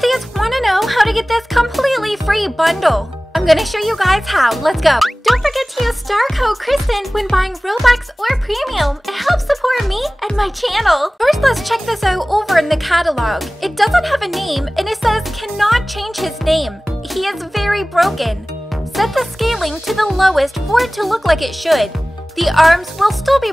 enthusiasts want to know how to get this completely free bundle. I'm gonna show you guys how. Let's go. Don't forget to use star code Krystin when buying Robux or Premium. It helps support me and my channel. First, let's check this out over in the catalog. It doesn't have a name and it says cannot change his name. He is very broken. Set the scaling to the lowest for it to look like it should. The arms will still be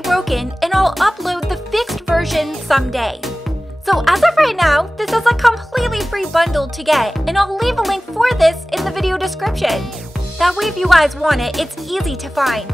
broken and I'll upload the fixed version someday. So as of right now, this is a completely free bundle to get, and I'll leave a link for this in the video description. That way if you guys want it, it's easy to find.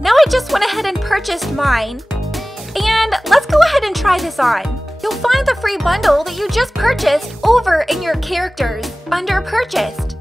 Now I just went ahead and purchased mine, and let's go ahead and try this on. You'll find the free bundle that you just purchased over in your characters under purchased.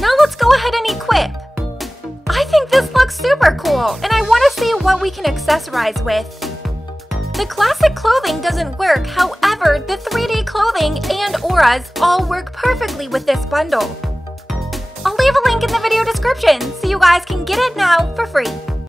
Now let's go ahead and equip. I think this looks super cool, and I want to see what we can accessorize with. The classic clothing doesn't work, however, the 3D clothing and auras all work perfectly with this bundle. I'll leave a link in the video description so you guys can get it now for free.